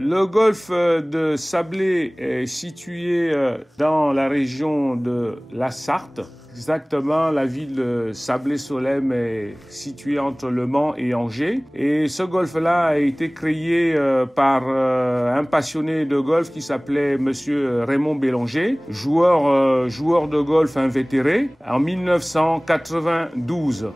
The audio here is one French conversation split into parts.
Le golfe de Sablé est situé dans la région de la Sarthe. Exactement, la ville de Sablé-Solem est située entre Le Mans et Angers. Et ce golfe-là a été créé euh, par euh, un passionné de golf qui s'appelait Monsieur Raymond Bélanger, joueur, euh, joueur de golf invétéré, en 1992.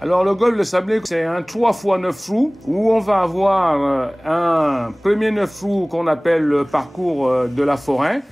Alors le golf de Sablé, c'est un 3 x 9 trous où on va avoir un premier 9 trous qu'on appelle le parcours de la forêt.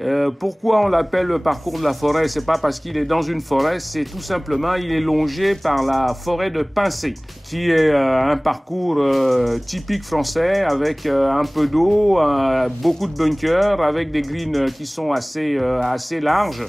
Euh, pourquoi on l'appelle le parcours de la forêt? C'est pas parce qu'il est dans une forêt, c'est tout simplement il est longé par la forêt de Pincé, qui est euh, un parcours euh, typique français avec un peu d'eau, beaucoup de bunkers, avec des greens qui sont assez assez larges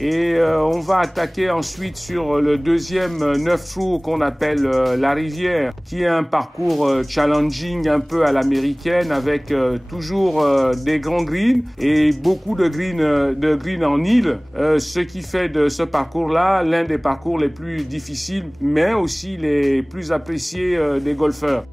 et euh, on va attaquer ensuite sur le deuxième neuf trous qu'on appelle euh, la rivière, qui est un parcours euh, challenging un peu à l'américaine avec toujours des grands greens et beaucoup de greens, de greens en île, ce qui fait de ce parcours-là l'un des parcours les plus difficiles, mais aussi les plus appréciés des golfeurs.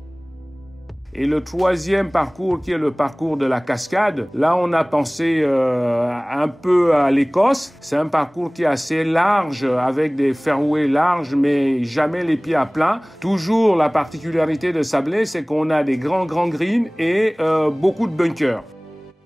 Et le troisième parcours, qui est le parcours de la cascade, là on a pensé euh, un peu à l'Écosse. C'est un parcours qui est assez large, avec des fairways larges, mais jamais les pieds à plat. Toujours la particularité de Sablé, c'est qu'on a des grands grands greens et euh, beaucoup de bunkers.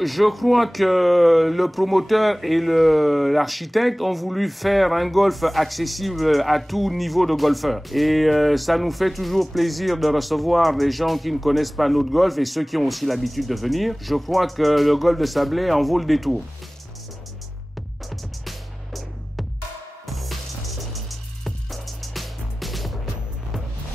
Je crois que le promoteur et l'architecte ont voulu faire un golf accessible à tout niveau de golfeur. Et euh, ça nous fait toujours plaisir de recevoir des gens qui ne connaissent pas notre golf et ceux qui ont aussi l'habitude de venir. Je crois que le golf de Sablé en vaut le détour.